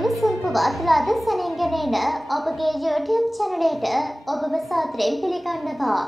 උණුසුම් පුවත් ලද සැනින්ගෙනන ඔබගේ YouTube චැනලයට ඔබව සාත්‍රයෙන් පිළිගන්නවා.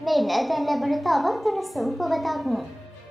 මෙන්න දැන් ලැබෙන තවත් උණුසුම් පුවතක්.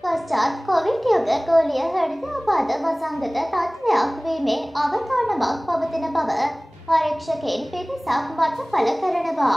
පශ්චාත් කොවිඩ් යුග ගෝලිය හෘද අපාද වසංගත තත්ත්වයක් වීමේ අවතානමක් පවතින බව පරීක්ෂකයින් පිරිසක් මත පල කරනවා.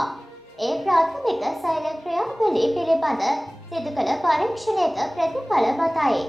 ඒ ප්‍රාථමික සෛල ක්‍රියාවලි පිළිබඳ සිදු කළ පරීක්ෂණයක ප්‍රතිඵල මතයි.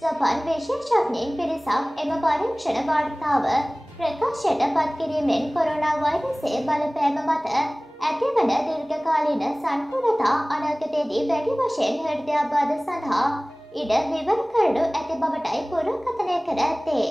ජපන් විශේෂඥයින් පිරිසක් එම පරීක්ෂණ වාර්තාව ප්‍රකාශයට පත් කිරීමෙන් කොරෝනා වෛරසයේ බලපෑම මත ඇතිවන දීර්ඝකාලීන සංකරතා අනාගතයේදී වැඩි වශයෙන් හෘදයාබාධ සඳහා ඉඩ විවර කරනු ඇති බවටයි පුරකථනය කර ඇත්තේ.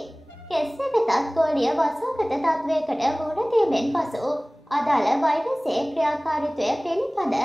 කෙසේ වෙතත් ගෝලිය වසාගත තත්ත්වයකට මුහුණ දීමෙන් පසු අදාළ වෛරසයේ ක්‍රියාකාරීත්වය පිළිබඳ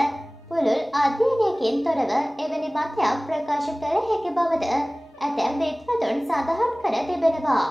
පුළුල් අධ්‍යයනයකින් තොරව එවැනි මතයක් ප්‍රකාශ කළ හැකි බවද ඇතැම් විද්වතුන් සඳහන් කර තිබෙනවා.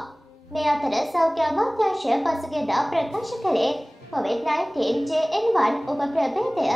මේ අතර සෞඛ්‍ය අමාත්‍යංශය පසුගියදා ප්‍රකාශ කළේ COVID-19 JN1 උප ප්‍රභේදය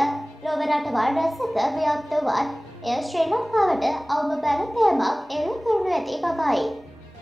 ලොව රටවල් රැසක ව්‍යාප්ත වත් එය ශ්‍රී ලංකාවට අවම බලපෑමක් එල්ල කරනු ඇති බවයි.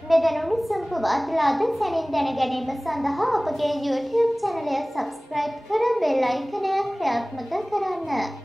මෙවැනුනි සම්පුවත් ලාද සැනින් දැන ගැනීම සඳහා අපගේ YouTube චැනලය සබස්ක්‍රයිබ් කර බෙල් අයිකනය ක්‍රියාත්මක කරන්න.